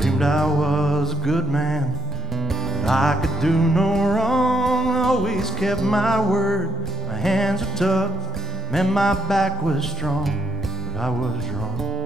Dreamed I was a good man, I could do no wrong. Always kept my word, my hands were tough, man, my back was strong. But I was wrong.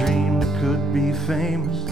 Dreamed I could be famous.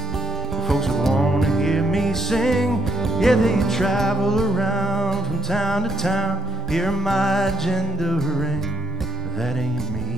Folks would want to hear me sing. Yeah, they travel around from town to town, hear my agenda ring. But that ain't me.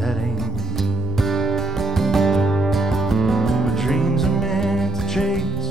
That ain't me. My dreams are meant to chase.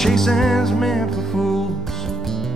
Chasing's meant for fools.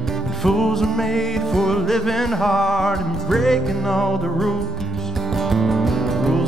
And fools are made for living hard and breaking all the rules.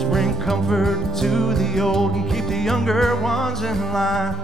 Bring comfort to the old and keep the younger ones in line.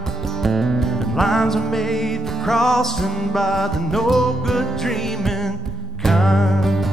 And lines are made for crossing by the no good dreaming kind.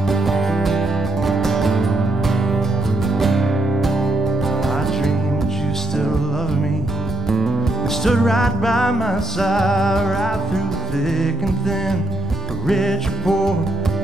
I dream that you still love me. And stood right by my side, right through thick and thin, for rich or poor,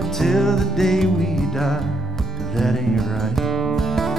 until the day we die. That ain't right.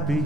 Happy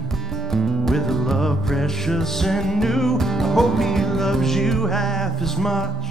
with a love precious and new. I hope he loves you half as much,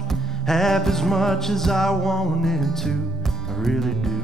half as much as I wanted to. I really do.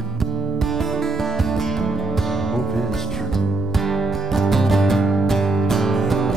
Hope it's true.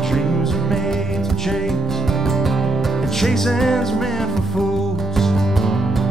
Dreams are made to chase, and chasing's meant for fools.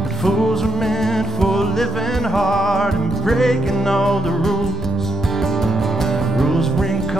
But fools are meant for living hard and breaking all the rules.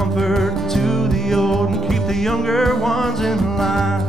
Comfort to the old and keep the younger ones in line.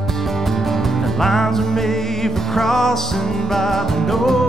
And lines are made for crossing by the no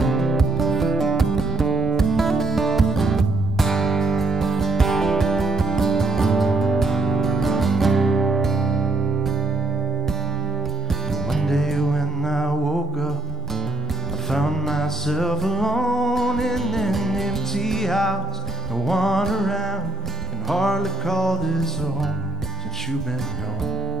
found myself alone in an empty house. No one around, can hardly call this a home since you've been gone.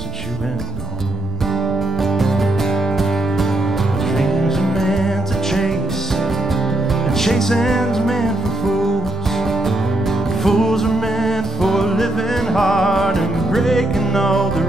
Since you've been gone. Dreams are meant to chase, and chasing's meant for fools. Fools are meant for living hard and breaking all the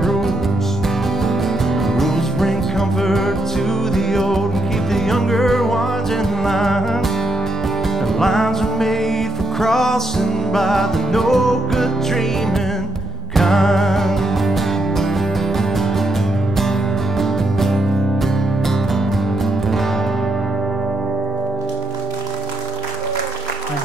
comfort to the old and keep the younger ones in line. The lines are made for crossing by the no good dreaming kind.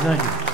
Thank you.